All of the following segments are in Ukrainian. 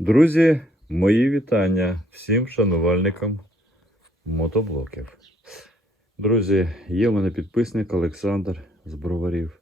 Друзі, мої вітання всім шанувальникам мотоблоків. Друзі, є в мене підписник Олександр з Броварів.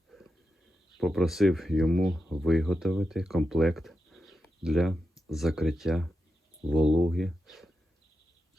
Попросив йому виготовити комплект для закриття вологи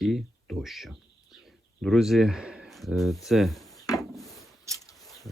і тощо. Друзі, е, це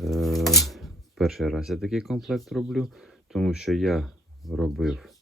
е, перший раз я такий комплект роблю, тому що я робив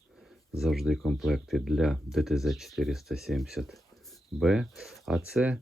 завжди комплекти для ДТЗ 470Б, а це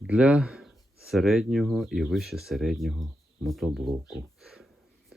для середнього і вище середнього мотоблоку.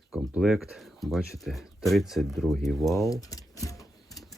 Комплект, бачите, 32 вал.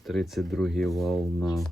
32 вал на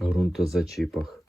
ґрунтозачіпах.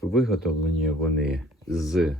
Виготовлені вони з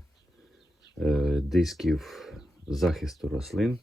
е, дисків захисту рослин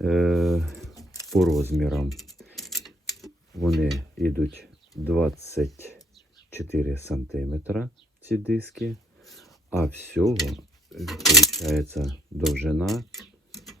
е, по розмірам. Вони йдуть 24 сантиметра, ці диски, а всього виходить довжина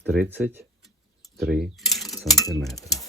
33 сантиметра.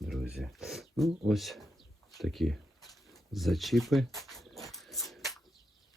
Друзі. Ну, ось такі зачіпи.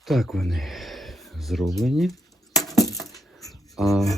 Так вони зроблені. А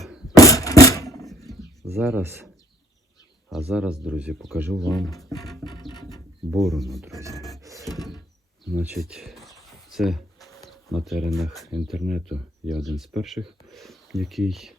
зараз, а зараз, друзі, покажу вам борону, друзі. Значить, це на теренах інтернету. Я один з перших, який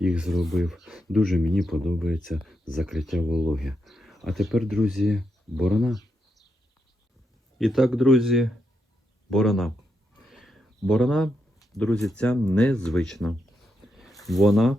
їх зробив. Дуже мені подобається закриття вологи. А тепер, друзі, борона. І так, друзі, борона. Борона, друзі, ця незвична. Вона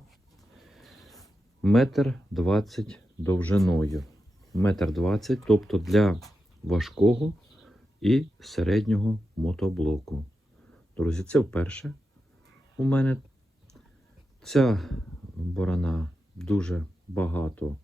метр двадцять довжиною. Метр двадцять, тобто для важкого і середнього мотоблоку. Друзі, це вперше у мене. Ця борона дуже багато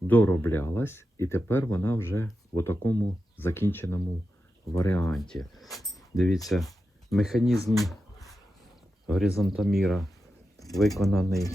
дороблялась, і тепер вона вже в такому закінченому варіанті. Дивіться, механізм горизонтоміра виконаний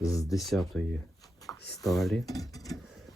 з 10 сталі.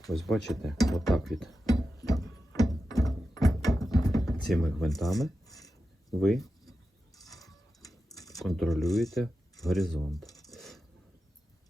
Ось бачите, отак від цими гвинтами ви контролюєте горизонт.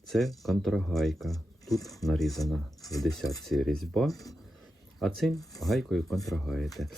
Це контрагайка. Тут нарізана в десятці різьба, а цим гайкою контрагаєте.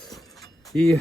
І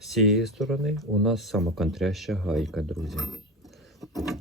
з цієї сторони у нас самоконтряща гайка, друзі.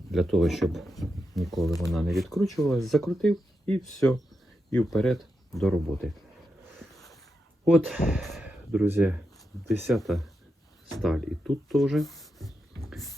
Для того, щоб ніколи вона не відкручувалась, закрутив і все. І вперед до роботи. От, друзі, 10 сталь і тут теж.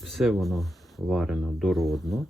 Все воно варено дородно.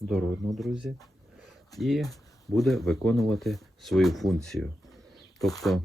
Дородно, друзі. І буде виконувати свою функцію. Тобто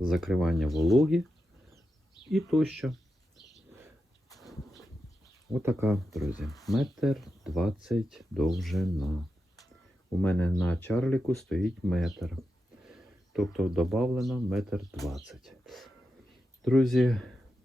закривання вологи і тощо. Отака, друзі. Метр двадцять довжина. У мене на чарліку стоїть метр. Тобто додавлено метр двадцять. Друзі,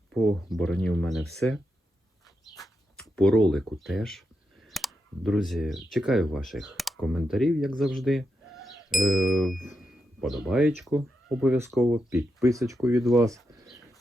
по бороні у мене все. По ролику теж. Друзі, чекаю ваших коментарів, як завжди. Е, Подобаєчку обов'язково, підписочку від вас.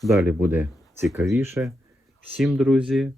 Далі буде цікавіше. Всім, друзі,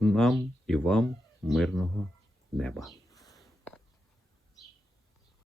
нам і вам мирного неба.